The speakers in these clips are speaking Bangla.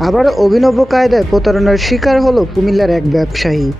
আবার অভিনব কায়দায় প্রতারণার শিকার হলো কুমিল্লার এক ব্যবসায়ী।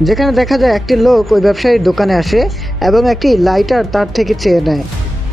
যেখানে দেখা যায় একটি লোক ওই ব্যবসায়ীর দোকানে আসে এবং একটি লাইটার তার থেকে চেয়ে নেয়।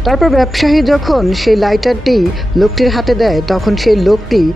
তারপর ব্যবসায়ী যখন সেই লাইটারটি লোকটির হাতে দেয়, তখন সেই লোকটি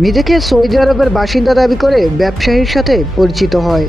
নিজেকে সৌদি আরবের বাসিন্দা দাবি করে ব্যবসায়ীর সাথে পরিচিত হয়।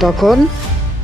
তখন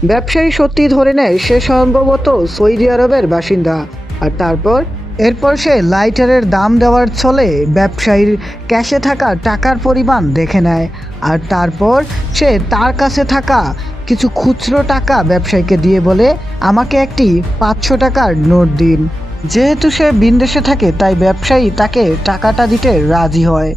ব্যবসায়ী সত্যি ধরে নেয়, সে সম্ভবত সৌদি আরবের বাসিন্দা। আর তারপর এরপর সে লাইটারের দাম দেওয়ার ছলে ব্যবসায়ীর ক্যাশে থাকা টাকার পরিমাণ দেখে নেয় আর তারপর সে তার কাছে থাকা কিছু খুচরো টাকা ব্যবসায়ীকে দিয়ে বলে, আমাকে একটি পাঁচশো টাকার নোট দিন। যেহেতু সে বিনদেশে থাকে, তাই ব্যবসায়ী তাকে টাকাটা দিতে রাজি হয়।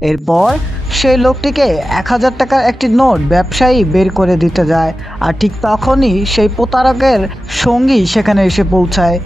এরপর সেই লোকটিকে এক হাজার টাকার একটি নোট ব্যবসায়ী বের করে দিতে যায়। আর ঠিক তখনই সেই প্রতারকের সঙ্গী সেখানে এসে পৌঁছায়।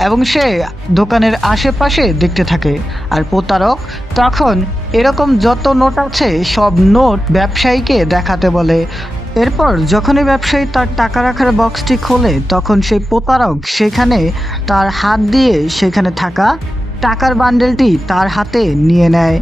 এবং সে দোকানের আশেপাশে দেখতে থাকে। আর প্রতারক তখন এরকম যত নোট আছে, সব নোট ব্যবসায়ীকে দেখাতে বলে। এরপর যখনই ব্যবসায়ী তার টাকা রাখার বক্সটি খোলে, তখন সেই প্রতারক সেখানে তার হাত দিয়ে সেখানে থাকা টাকার বান্ডেলটি তার হাতে নিয়ে নেয়।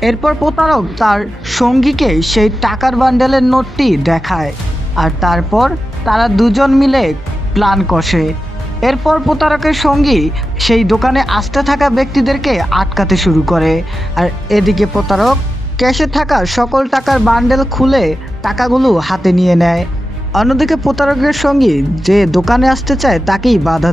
এরপর প্রতারক তার সঙ্গীকে সেই টাকার বান্ডেলের নোটটি দেখায়। আর তারপর তারা দুজন মিলে প্ল্যান কষে। এরপর প্রতারকের সঙ্গী সেই দোকানে আসতে থাকা ব্যক্তিদেরকে আটকাতে শুরু করে। আর এদিকে প্রতারক ক্যাশে থাকা সকল টাকার বান্ডেল খুলে টাকাগুলো হাতে নিয়ে নেয়। অন্যদিকে প্রতারকের সঙ্গী যে দোকানে আসতে চায় তাকেই বাধা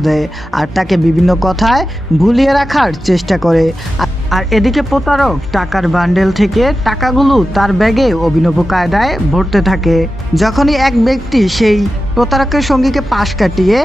দেয় আর তাকে বিভিন্ন কথায় ভুলিয়ে রাখার চেষ্টা করে। আর- এদিকে প্রতারক টাকার বান্ডেল থেকে টাকাগুলো তার ব্যাগে অভিনব কায়দায় ভরতে থাকে। যখনই এক ব্যক্তি সেই প্রতারকের সঙ্গীকে পাশ কাটিয়ে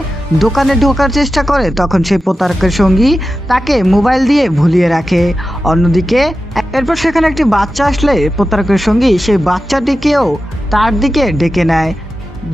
দোকানে ঢোকার চেষ্টা করে, তখন সেই প্রতারকের সঙ্গী তাকে মোবাইল দিয়ে ভুলিয়ে রাখে। অন্যদিকে, এরপর সেখানে একটি বাচ্চা আসলে প্রতারকের সঙ্গী সেই বাচ্চাটিকেও তার দিকে ডেকে নেয়।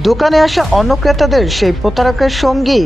দোকানে আসা অন্য ক্রেতাদের সেই প্রতারকের সঙ্গী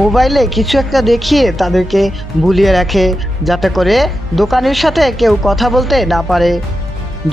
মোবাইলে কিছু একটা দেখিয়ে তাদেরকে ভুলিয়ে রাখে, যাতে করে দোকানের সাথে কেউ কথা বলতে না পারে।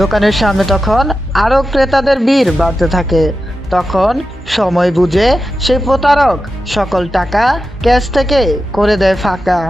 দোকানের সামনে তখন আরও ক্রেতাদের ভিড় বাড়তে থাকে। তখন সময় বুঝে সেই প্রতারক সকল টাকা ক্যাশ থেকে করে দেয় ফাঁকা।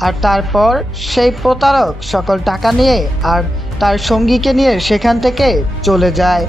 আর তারপর সেই প্রতারক সকল টাকা নিয়ে আর তার সঙ্গীকে নিয়ে সেখান থেকে চলে যায়।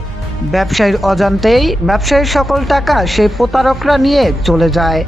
ব্যবসায়ীর অজান্তেই ব্যবসায়ীর সকল টাকা সেই প্রতারকরা নিয়ে চলে যায়।